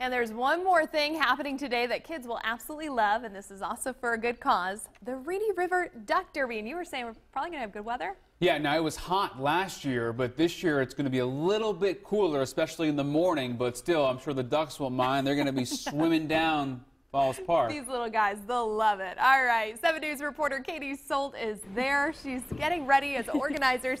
And there's one more thing happening today that kids will absolutely love, and this is also for a good cause the Reedy River Duck Derby. And you were saying we're probably going to have good weather? Yeah, now it was hot last year, but this year it's going to be a little bit cooler, especially in the morning. But still, I'm sure the ducks won't mind. They're going to be swimming down Falls Park. These little guys, they'll love it. All right, 7 News reporter Katie Solt is there. She's getting ready as organizers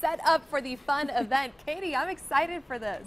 set up for the fun event. Katie, I'm excited for this.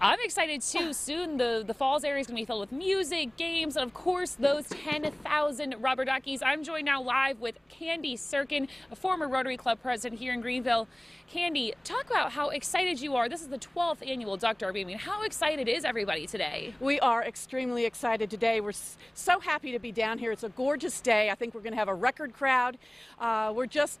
I'm excited too. Soon the, the falls area is going to be filled with music, games, and of course those 10,000 rubber duckies. I'm joined now live with Candy Serkin, a former Rotary Club president here in Greenville. Candy, talk about how excited you are. This is the 12th annual Duck Derby. I mean, how excited is everybody today? We are extremely excited today. We're so happy to be down here. It's a gorgeous day. I think we're going to have a record crowd. Uh, we're just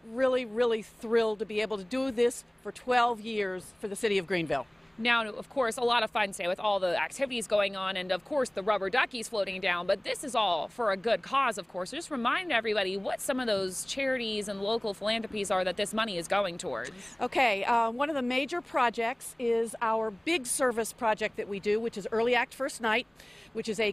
really, really thrilled to be able to do this for 12 years for the city of Greenville. Now, of course, a lot of fun today with all the activities going on and, of course, the rubber duckies floating down. But this is all for a good cause, of course. So just remind everybody what some of those charities and local philanthropies are that this money is going towards. Okay, uh, one of the major projects is our big service project that we do, which is EarlyAct FirstKnight, which is a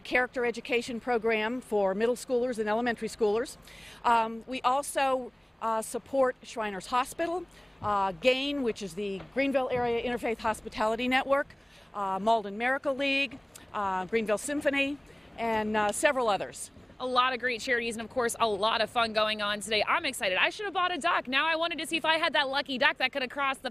character education program for middle schoolers and elementary schoolers. Um, we also uh, support Shriners Hospital, uh, GAIN, which is the Greenville Area Interfaith Hospitality Network, uh, Mauldin Miracle League, uh, Greenville Symphony, and uh, several others. A lot of great charities and, of course, a lot of fun going on today. I'm excited. I should have bought a duck. Now I wanted to see if I had that lucky duck that could have crossed the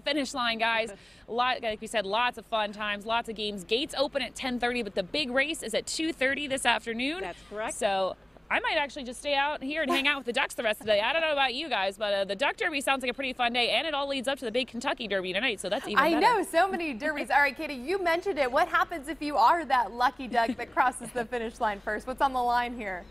finish line, guys. a lot, like we said, lots of fun times, lots of games. Gates open at 10:30, but the big race is at 2:30 this afternoon. That's correct. So I might actually just stay out here and hang out with the Ducks the rest of the day. I don't know about you guys, but uh, the Duck Derby sounds like a pretty fun day, and it all leads up to the big Kentucky Derby tonight, so that's even I better. know, so many derbies. All right, Katie, you mentioned it. What happens if you are that lucky duck that crosses the finish line first? What's on the line here?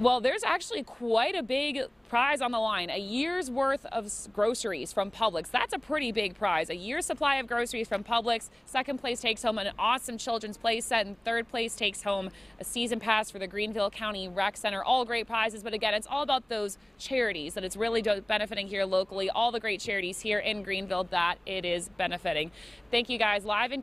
Well, there's actually quite a big prize on the line. A year's worth of groceries from Publix. That's a pretty big prize. A year's supply of groceries from Publix. Second place takes home an awesome children's play set, and third place takes home a season pass for the Greenville County Rec Center. All great prizes, but again, it's all about those charities that it's really benefiting here locally. All the great charities here in Greenville that it is benefiting. Thank you guys. Live in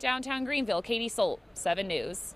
downtown Greenville, Katie Solt, 7 News.